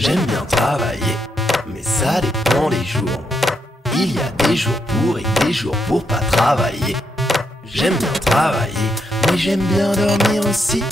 J'aime bien travailler, mais ça dépend des jours. Il y a des jours pour et des jours pour pas travailler. J'aime bien travailler, mais j'aime bien dormir aussi.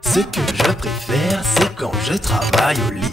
Ce que je préfère, c'est quand je travaille au lit.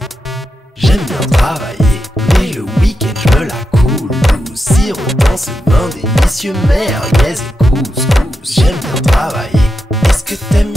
J'aime bien travailler, mais le week-end je me la coule. Sirop ce vin délicieux, merguez et couscous. J'aime bien travailler, est-ce que t'aimes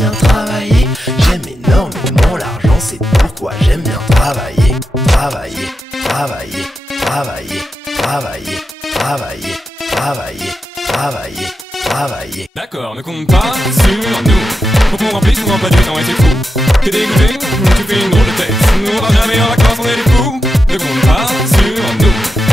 j'aime bien travailler. Travailler, travailler, travailler, travailler, travailler, travailler, travailler, travailler. D'accord, ne compte pas sur nous. Faut qu'on remplisse nos emplois du temps et c'est fou. T'es dégoûté, tu fais une drôle de tête. Nous on va jamais en vacances, on est des fous. Ne compte pas sur nous.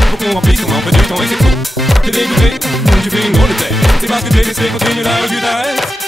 Faut qu'on remplisse nos emplois du temps et c'est fou. T'es dégoûté, tu fais une drôle de tête. C'est parce que t'es laissé continuer la revue d'arrête